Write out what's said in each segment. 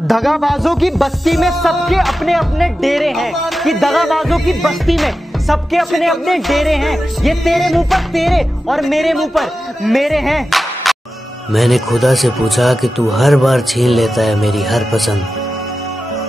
दगाबाजों की बस्ती में सबके अपने अपने डेरे हैं। कि दगाबाजों की बस्ती में सबके अपने अपने डेरे हैं। ये तेरे मुँह पर तेरे और मेरे मुँह पर मेरे हैं। मैंने खुदा से पूछा कि तू हर बार छीन लेता है मेरी हर पसंद।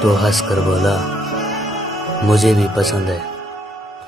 तो हंस कर बोला, मुझे भी पसंद है,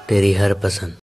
तेरी हर पसंद।